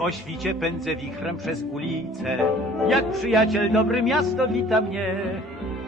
O świcie pędzę wichrem przez ulicę, jak przyjaciel dobry miasto wita mnie.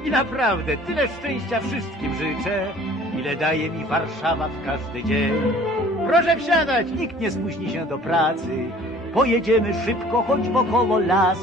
I naprawdę tyle szczęścia wszystkim życzę, ile daje mi Warszawa w każdy dzień. Proszę wsiadać, nikt nie spóźni się do pracy. Pojedziemy szybko, choć wokoło las.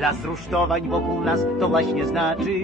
Las rusztowań wokół nas to właśnie znaczy,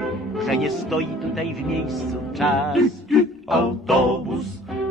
że nie stoi tutaj w miejscu czas. Autobus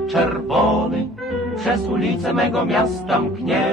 czerwony przez ulice mego miasta mknie.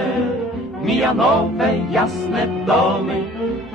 Mija nowe, jasne domy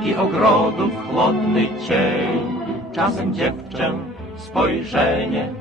i ogrodów chłodny cień. Czasem dziewczę spojrzenie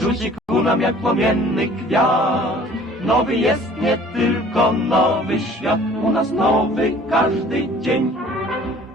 rzuci ku nam jak płomienny kwiat. Nowy jest nie tylko nowy świat, u nas nowy każdy dzień.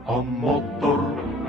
A motor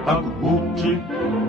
tak huczy,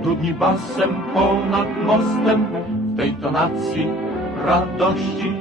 dudni basem ponad mostem, w tej tonacji radości,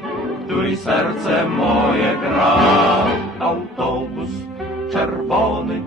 której serce moje gra. Czerwony,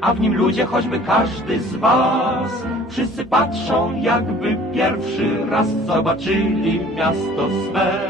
a w nim ludzie, choćby każdy z was. Wszyscy patrzą, jakby pierwszy raz zobaczyli miasto swe.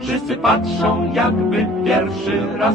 Wszyscy patrzą, jakby pierwszy raz